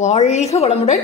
வாழ்க வளமுடன்.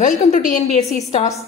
Welcome to TNPSC stars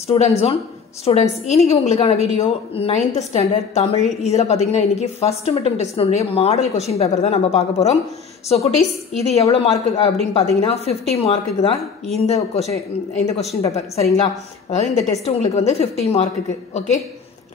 students zone students இன்றைக்கி உங்களுக்கான வீடியோ நைன்த் ஸ்டாண்டர்ட் தமிழ். இதில் பார்த்தீங்கன்னா இன்னைக்கு ஃபஸ்ட் மிட்டம் டெஸ்டினுடைய மாடல் கொஷின் பேப்பர் தான் நம்ம பார்க்க போகிறோம் ஸோ குட்டீஸ் இது எவ்வளோ மார்க்கு அப்படின்னு பார்த்தீங்கன்னா ஃபிஃப்டி மார்க்குக்கு தான் இந்த கொஷின் இந்த கொஷின் பேப்பர் சரிங்களா? அதாவது இந்த டெஸ்ட் உங்களுக்கு வந்து ஃபிஃப்டி மார்க்குக்கு ஓகே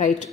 ரைட்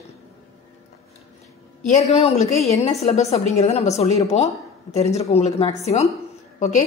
ஏற்கனவே உங்களுக்கு என்ன சிலபஸ் அப்படிங்கிறத நம்ம சொல்லியிருப்போம். தெரிஞ்சிருக்கும் உங்களுக்கு மேக்ஸிமம் ஓகே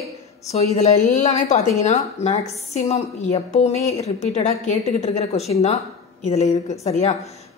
ஸோ இதில் எல்லாமே பார்த்தீங்கன்னா மேக்ஸிமம் எப்போவுமே ரிப்பீட்டடாக கேட்டுக்கிட்டு இருக்கிற கொஷின் தான் இதில் இருக்குது சரியா?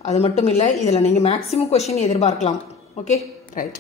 அது மட்டும் இல்லை இதில் நீங்கள் மேக்ஸிமம் கொஷின் எதிர்பார்க்கலாம். ஓகே ரைட்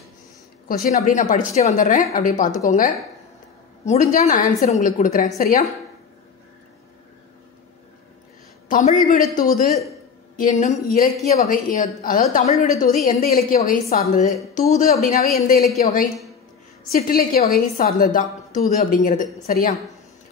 கொஷின் அப்படியே நான் படிச்சுட்டே வந்துடுறேன். அப்படியே பார்த்துக்கோங்க முடிஞ்சால் நான் ஆன்சர் உங்களுக்கு கொடுக்குறேன் சரியா? தமிழ் விடுத்தூது தூது என்னும் இலக்கிய வகை அதாவது தமிழ் விடுத்தூது தூது எந்த இலக்கிய வகையை சார்ந்தது? தூது அப்படின்னாவே எந்த இலக்கிய வகை? சிற்றிலக்கிய வகையை சார்ந்தது தான் தூது அப்படிங்கிறது. சரியா?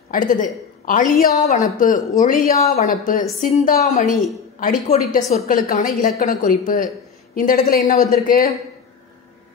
அடுத்தது அழியா வனப்பு ஒளியா வனப்பு சிந்தாமணி அடிக்கோடிட்ட சொற்களுக்கான இலக்கண குறிப்பு. இந்த இடத்துல என்ன வந்திருக்கு?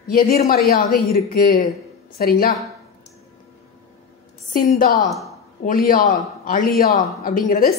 எதிர்மறையாக இருக்கு. சரிங்களா? சிந்தா ஒளியா அழியா அப்படிங்கிறது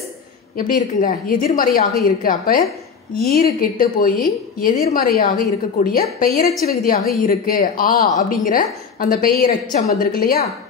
எப்படி இருக்குங்க? எதிர்மறையாக இருக்கு. அப்போ ஈறு கெட்டு போய் எதிர்மறையாக இருக்கக்கூடிய பெயரச்சு விகுதியாக இருக்கு. ஆ அப்படிங்கிற அந்த பெயரச்சம் வந்திருக்கு இல்லையா?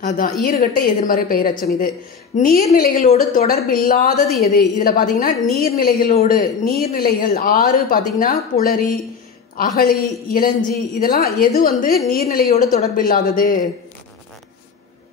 அதுதான் ஈறுகட்ட எதிர்மறை பெயரச்சம் இது. நீர்நிலைகளோடு தொடர்பு இல்லாதது எது? இதில் பார்த்தீங்கன்னா நீர்நிலைகளோடு நீர்நிலைகள் ஆறு பார்த்தீங்கன்னா புலரி அகழி இளஞ்சி இதெல்லாம் எது வந்து நீர்நிலையோடு தொடர்பு இல்லாதது?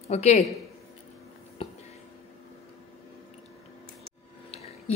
ஓகே.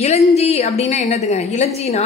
இளஞ்சி அப்படின்னா என்னதுங்க? இளஞ்சினா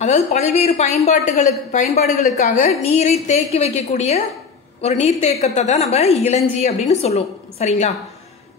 அதாவது பல்வேறு பயன்பாட்டுகளுக்கு பயன்பாடுகளுக்காக நீரை தேக்கி வைக்கக்கூடிய ஒரு நீர்த்தேக்கத்தை தான் நம்ம இளஞ்சி அப்படின்னு சொல்லுவோம். சரிங்களா?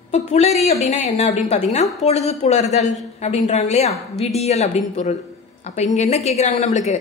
இப்போ புலரி அப்படின்னா என்ன அப்படின்னு பார்த்தீங்கன்னா பொழுது புலர்தல் அப்படின்றாங்க இல்லையா? விடியல் அப்படின்னு பொருள். அப்போ இங்கே என்ன கேட்குறாங்க நம்மளுக்கு?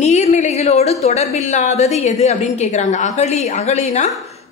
நீர்நிலைகளோடு தொடர்பில்லாதது எது அப்படின்னு கேட்குறாங்க அகழி அகழினா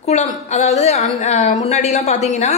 குளம். அதாவது முன்னாடிலாம் பார்த்தீங்கன்னா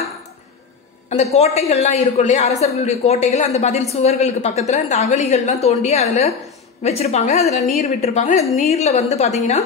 அந்த கோட்டைகள்லாம் இருக்கும் இல்லையா? அரசர்களுடைய கோட்டைகள் அந்த மதில் சுவர்களுக்கு பக்கத்தில் அந்த அகழிகள்லாம் தோண்டி அதில் வச்சிருப்பாங்க. அதில் நீர் விட்டுருப்பாங்க. நீரில் வந்து பார்த்தீங்கன்னா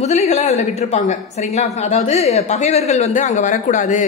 முதலைகளை அதில் விட்டுருப்பாங்க. சரிங்களா? அதாவது பகைவர்கள் வந்து அங்கே வரக்கூடாது.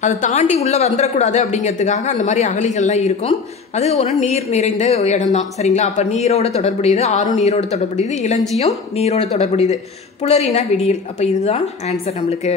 அதை தாண்டி உள்ளே வந்துடக்கூடாது அப்படிங்கிறதுக்காக அந்த மாதிரி அகழிகள்லாம் இருக்கும். அது ஒரு நீர் நிறைந்த இடம் தான் சரிங்களா? அப்போ நீரோட தொடர்புடையது ஆறும் நீரோட தொடர்புடையது இளஞ்சியும் நீரோட தொடர்புடையது. புலரினா விடியல். அப்போ இதுதான் ஆன்சர் நம்மளுக்கு.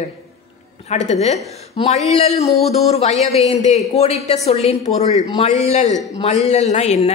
அடுத்தது மள்ளல் மூதூர் வயவேந்தே கோடிட்ட சொல்லின் பொருள் மள்ளல் மள்ளல்னா என்ன?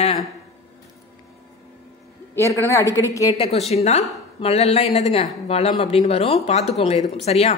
ஏற்கனவே அடிக்கடி கேட்ட கொஸ்டின் தான் மல்லல்னா என்னதுங்க? வளம் அப்படின்னு வரும். பார்த்துக்கோங்க இதுக்கும் சரியா?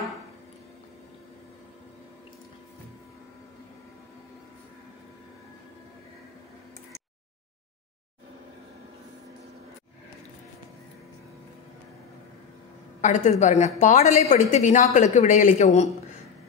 அடுத்தது பாருங்க. பாடலை படித்து வினாக்களுக்கு விடையளிக்கவும்.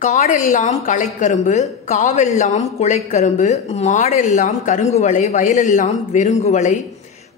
காடெல்லாம் களைக்கரும்பு காவெல்லாம் குளைக்கரும்பு மாடெல்லாம் கருங்குவளை வயலெல்லாம் வெறுங்குவளை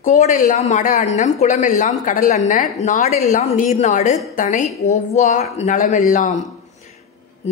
கோடெல்லாம் மட அன்னம் குளமெல்லாம் கடல் அன்ன நாடெல்லாம் நீர்நாடு தனை ஒவ்வா நலமெல்லாம்.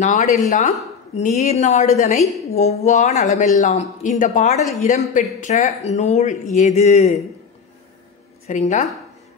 நாடெல்லாம் நீர்நாடுதனை ஒவ்வா நலமெல்லாம். இந்த பாடல் இடம்பெற்ற நூல் எது? சரிங்களா?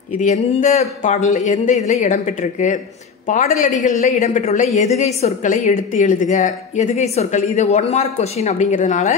இது எந்த பாடல் எந்த இதில் இடம்பெற்றிருக்கு? பாடலடிகளில் இடம்பெற்றுள்ள எதுகை சொற்களை எடுத்து எழுதுக. எதுகை சொற்கள் இது ஒன் மார்க் கொஷின் அப்படிங்கிறதுனால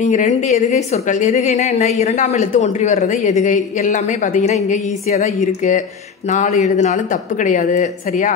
நீங்கள் ரெண்டு எதுகை சொற்கள் எதுகைனா என்ன? இரண்டாம் எழுத்து ஒன்றி வர்றது எதுகை. எல்லாமே பார்த்தீங்கன்னா இங்கே ஈஸியாக தான் இருக்குது நாலு எழுதினாலும் தப்பு கிடையாது. சரியா?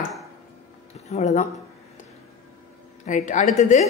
அவ்வளோதான் ரைட் அடுத்தது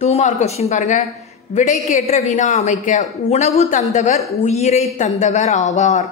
டூ மார்க் கொஷின் பாருங்கள் விடைக்கேற்ற வினா அமைக்க உணவு தந்தவர் உயிரை தந்தவர் ஆவார்.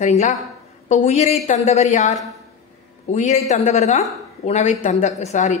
சரிங்களா? இப்போ உயிரை தந்தவர் யார்? உயிரை தந்தவர் தான் உணவை தந்த சாரி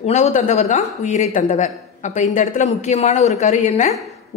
உணவு தந்தவர் தான் உயிரை தந்தவர். அப்போ இந்த இடத்துல முக்கியமான ஒரு கரு என்ன?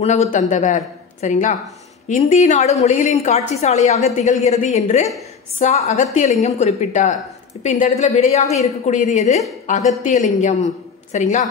உணவு தந்தவர். சரிங்களா? இந்தி நாடு மொழிகளின் காட்சி சாலையாக திகழ்கிறது என்று ச அகத்தியலிங்கம் குறிப்பிட்டார். இப்போ இந்த இடத்துல விடையாக இருக்கக்கூடியது எது? அகத்தியலிங்கம். சரிங்களா?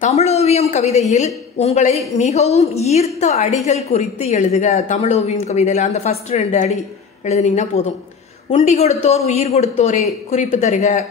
தமிழோவியம் கவிதையில் உங்களை மிகவும் ஈர்த்த அடிகள் குறித்து எழுதுக. தமிழோவியம் கவிதையில் அந்த ஃபஸ்ட் ரெண்டு அடி எழுதுனீங்கன்னா போதும். உண்டி கொடுத்தோர் உயிர் கொடுத்தோரே குறிப்பு தருக.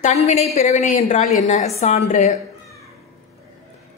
தன்வினை பிறவினை என்றால் என்ன? சான்று.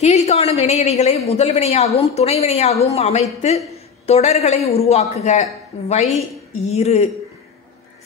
கீழ்காணும் வினையடிகளை முதல் வினையாகவும் துணை வினையாகவும் அமைத்து தொடர்களை உருவாக்குக. வை இரு.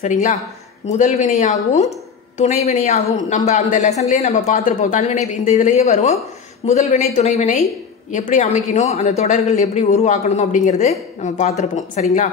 சரிங்களா? முதல் வினையாகவும் துணை வினையாகவும் நம்ம அந்த லெசன்லேயே நம்ம பார்த்துருப்போம். தன்வினை இந்த இதுலேயே வரும். முதல் வினை துணைவினை எப்படி அமைக்கணும் அந்த தொடர்கள் எப்படி உருவாக்கணும் அப்படிங்கிறது நம்ம பார்த்துருப்போம். சரிங்களா?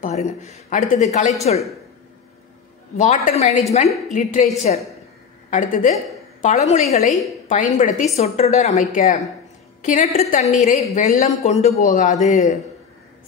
பாருங்க. அடுத்தது கலைச்சொல். வாட்டர் மேனேஜ்மெண்ட் லிட்ரேச்சர் அடுத்தது பழமொழிகளை பயன்படுத்தி சொற்றொடர் அமைக்க. கிணற்று தண்ணீரை வெள்ளம் கொண்டு போகாது.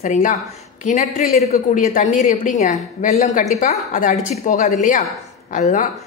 சரிங்களா? கிணற்றில் இருக்கக்கூடிய தண்ணீர் எப்படிங்க? வெள்ளம் கண்டிப்பாக அதை அடிச்சிட்டு போகாது இல்லையா? அதுதான்.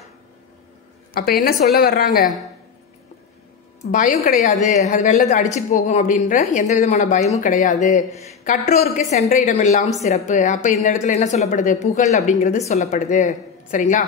அப்போ என்ன சொல்ல வர்றாங்க? பயம் கிடையாது. அது வெள்ளத்தை அடிச்சுட்டு போகும் அப்படின்ற எந்த விதமான பயமும் கிடையாது. கற்றோருக்கு சென்ற இடமெல்லாம் சிறப்பு. அப்போ இந்த இடத்துல என்ன சொல்லப்படுது? புகழ் அப்படிங்கிறது சொல்லப்படுது. சரிங்களா?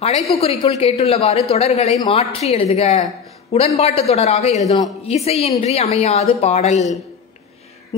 அடைப்புக்குறிக்குள் கேட்டுள்ளவாறு தொடர்களை மாற்றி எழுதுக. உடன்பாட்டு தொடராக எழுதணும். இசையின்றி அமையாது பாடல்.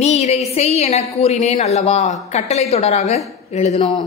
நீ இதை செய் என கூறினேன் அல்லவா? கட்டளை தொடராக எழுதணும்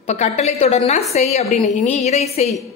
இப்போ கட்டளை தொடர்னா செய் அப்படின்னு. நீ இதை செய்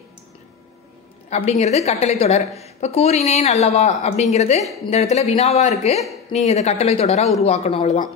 அப்படிங்கிறது கட்டளை தொடர். இப்போ கூறினேன் அல்லவா அப்படிங்கிறது இந்த இடத்துல வினாவா இருக்கு. நீங்கள் இதை கட்டளை தொடராக உருவாக்கணும் அவ்வளோதான்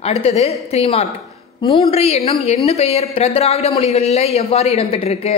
அடுத்தது த்ரீ மார்க் மூன்று என்னும் எண்ணு பெயர் பிரதிராவிட மொழிகளில் எவ்வாறு இடம்பெற்றிருக்கு?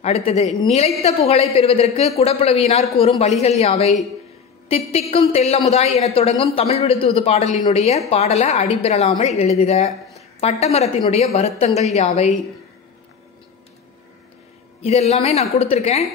அடுத்தது நிலைத்த புகழை பெறுவதற்கு குடப்புலவியினார் கூறும் வழிகள் யாவை? தித்திக்கும் தெல்லமுதாய் என தொடங்கும் தமிழ் விடுத்துவது பாடலினுடைய பாடலை அடிபெறலாமல் எழுதுக. பட்டமரத்தினுடைய வருத்தங்கள் யாவை? இதெல்லாமே நான் கொடுத்துருக்கேன்.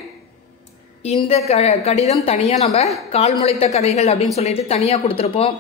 இந்த க கடிதம் தனியாக நம்ம கால் முளைத்த கதைகள் அப்படின்னு சொல்லிட்டு தனியாக கொடுத்துருப்போம்.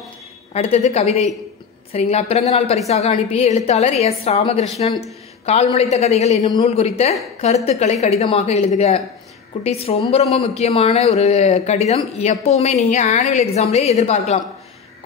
அடுத்தது கவிதை. சரிங்களா? பிறந்தநாள் பரிசாக அனுப்பிய எழுத்தாளர் எஸ். ராமகிருஷ்ணன் கால் முளைத்த கதைகள் என்னும் நூல் குறித்த கருத்துக்களை கடிதமாக எழுதுக. குட்டீஸ் ரொம்ப ரொம்ப முக்கியமான ஒரு கடிதம். எப்போவுமே நீங்கள் ஆனுவல் எக்ஸாம்லேயே எதிர்பார்க்கலாம்.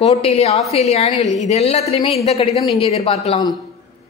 கோட்டையிலே ஆஃப் இயர்லி ஆனுவல் இது எல்லாத்துலேயுமே இந்த கடிதம் நீங்கள் எதிர்பார்க்கலாம்.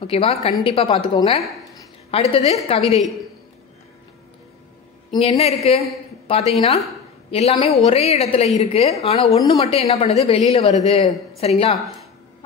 ஓகேவா கண்டிப்பாக பார்த்துக்கோங்க அடுத்தது கவிதை. இங்கே என்ன இருக்குது பார்த்தீங்கன்னா எல்லாமே ஒரே இடத்துல இருக்குது ஆனால் ஒன்று மட்டும் என்ன பண்ணுது? வெளியில் வருது. சரிங்களா?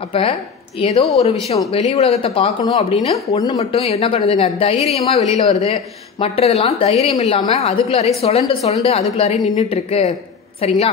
அப்போ ஏதோ ஒரு விஷயம். வெளி உலகத்தை பார்க்கணும் அப்படின்னு ஒன்று மட்டும் என்ன பண்ணுதுங்க? தைரியமாக வெளியில் வருது. மற்றதெல்லாம் தைரியம் இல்லாமல் அதுக்குள்ளாரே சொலண்டு சொலண்டு அதுக்குள்ளாரே நின்றுட்டுருக்கு சரிங்களா?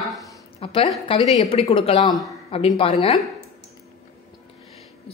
அப்போ கவிதை எப்படி கொடுக்கலாம் அப்படின்னு பாருங்கள்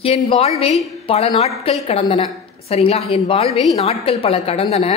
என் வாழ்வில் பல நாட்கள் கடந்தன. சரிங்களா? என் வாழ்வில் நாட்கள் பல கடந்தன.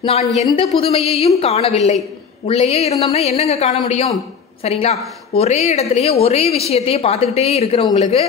நான் எந்த புதுமையையும் காணவில்லை. உள்ளேயே இருந்தோம்னா என்னங்க காண முடியும்? சரிங்களா? ஒரே இடத்துலயே ஒரே விஷயத்தையே பார்த்துக்கிட்டே இருக்கிறவங்களுக்கு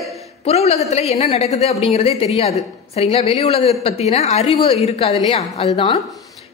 புற உலகத்தில் என்ன நடக்குது அப்படிங்கிறதே தெரியாது. சரிங்களா? வெளி உலகத்தை பற்றின அறிவு இருக்காது இல்லையா? அதுதான்.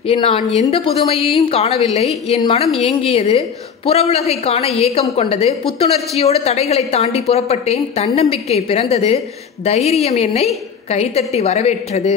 நான் எந்த புதுமையையும் காணவில்லை. என் மனம் ஏங்கியது புற உலகை காண ஏக்கம் கொண்டது. புத்துணர்ச்சியோடு தடைகளை தாண்டி புறப்பட்டேன். தன்னம்பிக்கை பிறந்தது. தைரியம் என்னை கைத்தட்டி வரவேற்றது.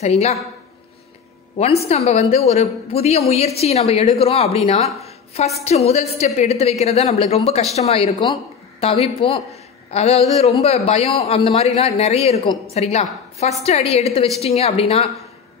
சரிங்களா? ஒன்ஸ் நம்ம வந்து ஒரு புதிய முயற்சி நம்ம எடுக்கிறோம் அப்படின்னா ஃபஸ்ட்டு முதல் ஸ்டெப் எடுத்து வைக்கிறது தான் நம்மளுக்கு ரொம்ப கஷ்டமாக இருக்கும். தவிப்போம். அதாவது ரொம்ப பயம் அந்த மாதிரிலாம் நிறைய இருக்கும் சரிங்களா? ஃபஸ்ட்டு அடி எடுத்து வச்சிட்டிங்க அப்படின்னா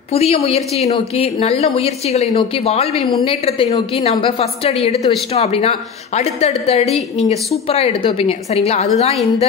புதிய முயற்சியை நோக்கி நல்ல முயற்சிகளை நோக்கி வாழ்வில் முன்னேற்றத்தை நோக்கி நம்ம ஃபஸ்ட் அடி எடுத்து வச்சிட்டோம் அப்படின்னா அடுத்தடுத்த அடி நீங்கள் சூப்பராக எடுத்து வைப்பீங்க சரிங்களா? அதுதான் இந்த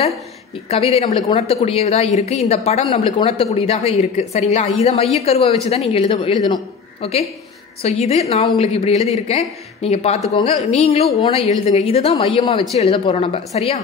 கவிதை நம்மளுக்கு உணர்த்தக்கூடியதாக இருக்குது இந்த படம் நம்மளுக்கு உணர்த்தக்கூடியதாக இருக்குது சரிங்களா? இதை மையக்கருவை வச்சு தான் நீங்கள் எழுத எழுதணும் ஓகே ஸோ இது நான் உங்களுக்கு இப்படி எழுதியிருக்கேன். நீங்கள் பார்த்துக்கோங்க. நீங்களும் ஓனாக எழுதுங்க. இதுதான் மையமாக வச்சு எழுத போகிறோம் நம்ம சரியா?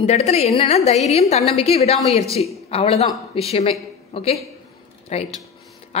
இந்த இடத்துல என்னென்னா தைரியம் தன்னம்பிக்கை விடாமுயற்சி. அவ்வளோதான் விஷயமே. ஓகே ரைட்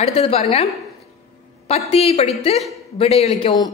அடுத்தது பாருங்க. பத்தியை படித்து விடையளிக்கவும்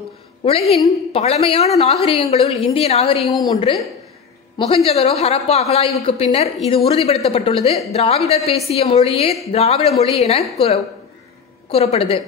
உலகின் பழமையான நாகரிகங்களுள் இந்திய நாகரிகமும் ஒன்று. மொகஞ்சதரோ ஹரப்பா அகலாய்வுக்கு பின்னர் இது உறுதிப்படுத்தப்பட்டுள்ளது. திராவிடர் பேசிய மொழியே திராவிட மொழி என கூறப்படுது.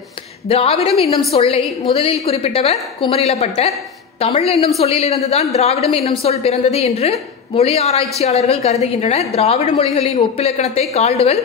திராவிடம் என்னும் சொல்லை முதலில் குறிப்பிட்டவர் குமரிலப்பட்டர் தமிழ் என்னும் சொல்லிலிருந்து தான் திராவிடம் என்னும் சொல் பிறந்தது என்று மொழி ஆராய்ச்சியாளர்கள் கருதுகின்றனர். திராவிட மொழிகளின் ஒப்பிலக்கணத்தை கால்டுவல்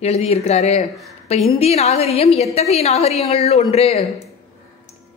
எழுதியிருக்கிறாரு. இப்போ இந்திய நாகரிகம் எத்தகைய நாகரிகங்கள் ஒன்று?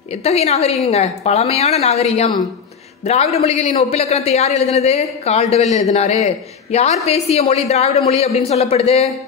எத்தகைய நாகரிகங்க? பழமையான நாகரிகம். திராவிட மொழிகளின் ஒப்பிலக்கணத்தை யார் எழுதினது? கால்டுவெல் எழுதினாரு. யார் பேசிய மொழி திராவிட மொழி அப்படின்னு சொல்லப்படுது?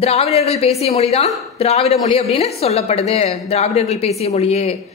திராவிடர்கள் பேசிய மொழி தான் திராவிட மொழி அப்படின்னு சொல்லப்படுது. திராவிடர்கள் பேசிய மொழியே.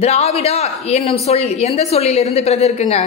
திராவிடா என்னும் சொல் எந்த சொல்லிலிருந்து பிறந்திருக்குங்க?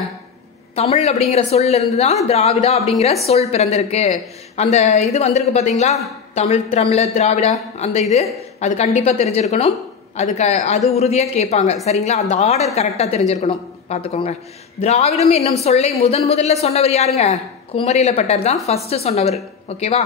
தமிழ் அப்படிங்கிற சொல்லிருந்து தான் திராவிடா அப்படிங்கிற சொல் பிறந்திருக்கு. அந்த இது வந்திருக்கு பார்த்தீங்களா தமிழ் தமிழ திராவிடா அந்த இது. அது கண்டிப்பாக தெரிஞ்சிருக்கணும். அது க அது உறுதியாக கேட்பாங்க. சரிங்களா? அந்த ஆர்டர் கரெக்டாக தெரிஞ்சிருக்கணும். பார்த்துக்கோங்க திராவிடம் என்னும் சொல்லை முதன் முதல்ல சொன்னவர் யாருங்க? குமரிலப்பட்டர் தான் ஃபஸ்ட்டு சொன்னவர். ஓகேவா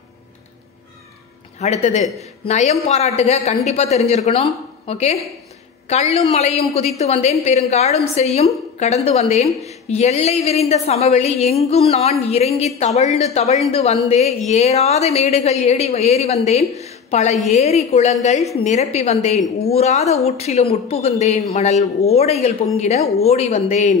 அடுத்தது நயம் பாராட்டுக கண்டிப்பாக தெரிஞ்சிருக்கணும். ஓகே கள்ளும் மலையும் குதித்து வந்தேன் பெருங்காடும் செய்யும் கடந்து வந்தேன். எல்லை விரிந்த சமவெளி எங்கும் நான் இறங்கி தவழ்ந்து தவழ்ந்து வந்தே ஏறாத மேடுகள் ஏடி ஏறி வந்தேன். பல ஏரி குளங்கள் நிரப்பி வந்தேன். ஊறாத ஊற்றிலும் உட்புகுந்தேன். மணல் ஓடைகள் பொங்கிட ஓடி வந்தேன்.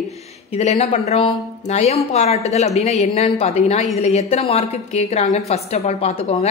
இதில் என்ன பண்ணுறோம் நயம் பாராட்டுதல் அப்படின்னா என்னன்னு பார்த்தீங்கன்னா இதில் எத்தனை மார்க்கு கேட்குறாங்கன்னு ஃபர்ஸ்ட் ஆஃப் ஆல் பார்த்துக்கோங்க.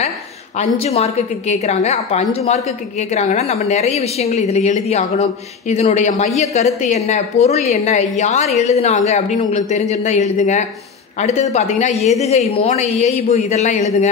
அஞ்சு மார்க்குக்கு கேட்குறாங்க அப்போ அஞ்சு மார்க்குக்கு கேட்குறாங்கன்னா நம்ம நிறைய விஷயங்கள் இதில் எழுதி ஆகணும். இதனுடைய மைய கருத்து என்ன? பொருள் என்ன? யார் எழுதுனாங்க? அப்படின்னு உங்களுக்கு தெரிஞ்சிருந்தால் எழுதுங்க. அடுத்தது பார்த்தீங்கன்னா எதுகை மோனை இயைபு இதெல்லாம் எழுதுங்க.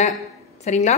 சரிங்களா?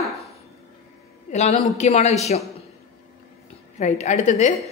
இதெல்லாம் தான் முக்கியமான விஷயம். ரைட் அடுத்தது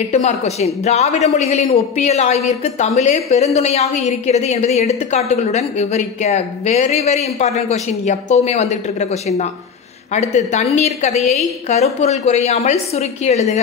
எட்டு மார்க் கொஸ்டின் திராவிட மொழிகளின் ஒப்பியல் ஆய்விற்கு தமிழே பெருந்துணையாக இருக்கிறது என்பதை எடுத்துக்காட்டுகளுடன் விவரிக்க வெரி வெரி இம்பார்ட்டன்ட் கொஸ்டின் எப்பவுமே வந்துட்டு இருக்கிற கொஸ்டின் தான். அடுத்து தண்ணீர் கதையை கருப்பொருள் குறையாமல் சுருக்கி எழுதுக.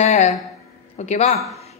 ஓகேவா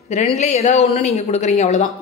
இது ரெண்டுல ஏதோ ஒன்று நீங்கள் கொடுக்குறீங்க அவ்வளோதான்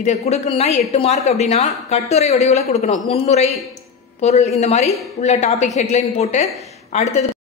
இதை கொடுக்கணும்னா எட்டு மார்க் அப்படின்னா கட்டுரை வடிவில் கொடுக்கணும். முன்னுரை பொருள் இந்த மாதிரி உள்ள டாபிக் ஹெட்லைன் போட்டு அடுத்தது